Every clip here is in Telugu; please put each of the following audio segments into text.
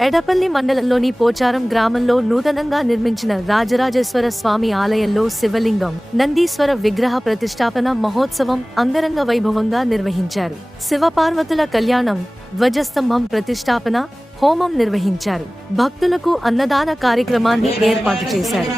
ఎడపల్లి మండలంలోని పోచారం గ్రామంలో నూతనంగా నిర్మించిన రాజరాజేశ్వర స్వామి ఆలయంలో శివలింగం నందీశ్వర విగ్రహ ప్రతిష్టాపన మహోత్సవం అంగరంగ వైభవంగా నిర్వహించారు. శివపార్వతుల కళ్యాణం ధ్వజస్తంభం ప్రతిష్టాపన హోమం నిర్వహించారు. భక్తులకు అన్నదాన కార్యక్రమాన్ని ఏర్పాటు చేశారు.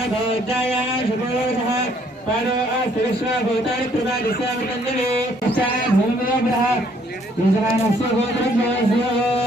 చతుస్సాగర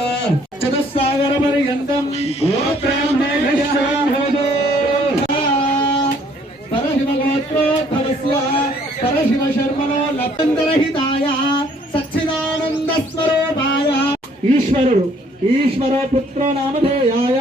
పరశివ శర్మలో లబ్ధరహితాయ సచ్చిదానంద స్వరూపాయ ఈశ్వరుడు ఈశ్వర పుత్రో నామధేయాయ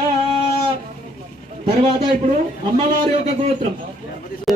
తర్వాత ఇప్పుడు అమ్మవారి యొక్క గోత్రం.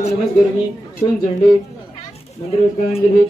నమస్గురుని చూంచండి మంత్రి పుష్పాంజలి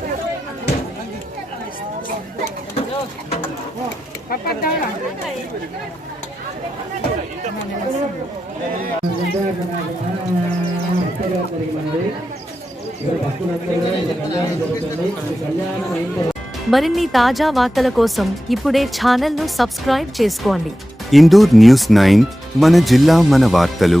మరిన్ని తాజా వార్తల కోసం ఇప్పుడే ఛానల్ను సబ్స్క్రైబ్ చేసుకోండి. ఇందూర్ న్యూస్ నైన్ మన జిల్లా మన వార్తలు.